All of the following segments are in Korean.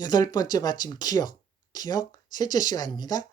여덟 번째 받침 기억, 기억 셋째 시간입니다.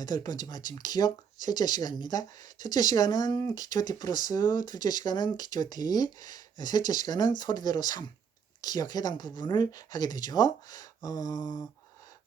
여덟 번째 받침 기억 셋째 시간입니다. 첫째 시간은 기초 D 플러스, 둘째 시간은 기초 D, 셋째 시간은 소리대로 3 기억 해당 부분을 하게 되죠. 어,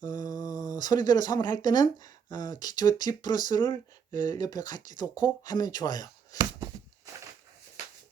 어, 소리대로 3을 할 때는 어, 기초 D 플러스를 에, 옆에 같이 놓고 하면 좋아요.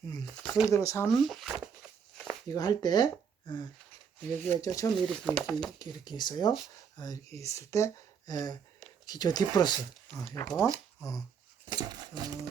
음, 소리대로 3 이거 할때 어, 여기가 저 처음에 이렇게 이렇게, 이렇게, 이렇게 있어요. 어, 이렇게 있을 때 에, 기초 D 플러스 어, 이거 어, 어,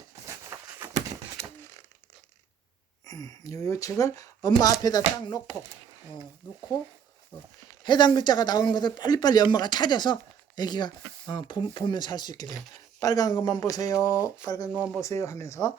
음, 요, 요 책을 엄마 앞에다 딱 놓고 어, 놓고 어, 해당 글자가 나오는 것을 빨리빨리 엄마가 찾아서 애기가 어, 보, 보면서 할 수 있게 돼요. 빨간 것만 보세요. 빨간 것만 보세요 하면서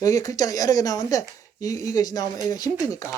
여기 글자가 여러 개 나오는데 이, 이것이 나오면 애가 힘드니까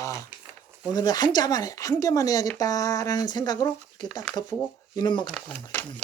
오늘은 한 자만 해, 한 개만 해야겠다라는 생각으로 이렇게 딱 덮고 이놈만 갖고 가는 거예요. 이놈만.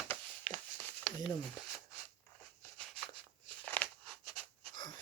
딱. 이놈만. 딱.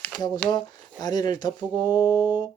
이렇게 하고서 아래를 덮고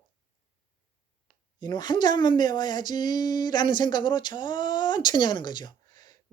이놈 한 장만 배워야지라는 생각으로 천천히 하는 거죠.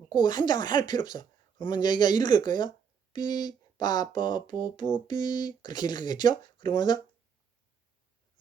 꼭 한 장을 할 필요 없어. 그러면 여기가 읽을 거예요. 삐, 빠, 뻐, 뽀, 뿌, 삐. 그렇게 읽겠죠? 그러면서,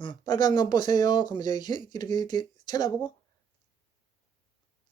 어, 빨간 건 보세요. 그러면 히- 이렇게, 이렇게 쳐다보고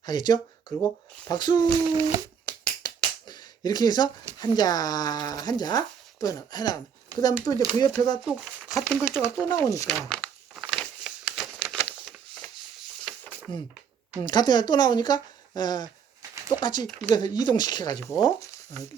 하겠죠? 그리고 박수! 이렇게 해서 한 자, 한 자, 또 하나, 하나. 그 다음에 또 이제 그 옆에가 또 같은 글자가 또 나오니까. 음, 음, 같은 글자 또 나오니까, 어, 똑같이 이것을 이동시켜 가지고, 어,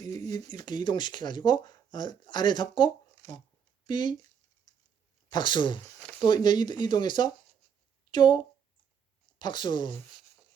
이- 이- 이렇게 이동시켜 가지고, 어, 아래 덮고, 어, 삐, 박수. 또 이제 이- 이동해서, 쪼, 박수.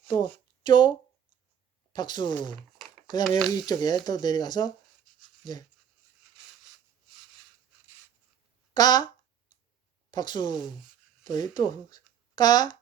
또, 쪼, 박수. 그 다음에 여기 이쪽에 또 내려가서, 이제, 까, 박수. 또, 이 또, 까,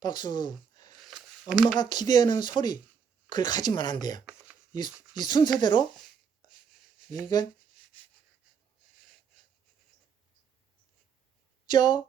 박수. 엄마가 기대하는 소리, 그걸 가지면 안 돼요. 이, 이 순서대로, 이건, 쩌,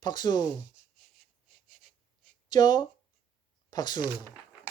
박수, 쩌, 박수.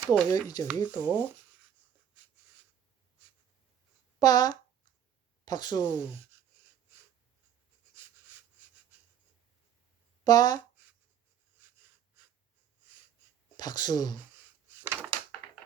또, 여기, 저기 또, 빠, 박수, 빠, 박수.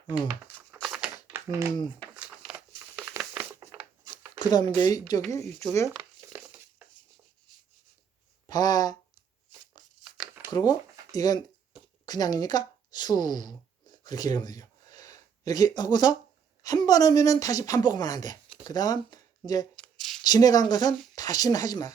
어. 음. 그 다음에 이제 이쪽에, 이쪽에, 바. 그리고 이건 그냥이니까 수. 그렇게 읽으면 되죠. 이렇게 하고서 한 번 하면은 다시 반복하면 안 돼. 그 다음, 이제 지나간 것은 다시는 하지 마.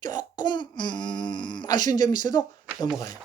조금, 음, 아쉬운 점이 있어도 넘어가요.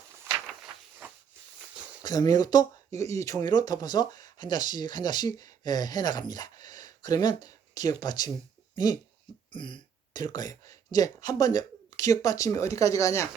그 다음에 이것도 이, 이 종이로 덮어서 한 잔씩 한 잔씩 예, 해 나갑니다. 그러면 기억 받침이 음, 될 거예요. 이제 한번 기억 받침이 어디까지 가냐?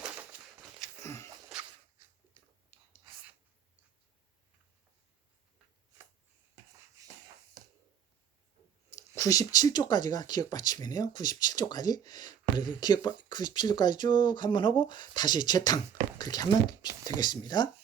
97조까지가 기억 받침이네요. 97조까지. 그리고 기억 97조까지 쭉 한번 하고 다시 재탕 그렇게 하면 되겠습니다.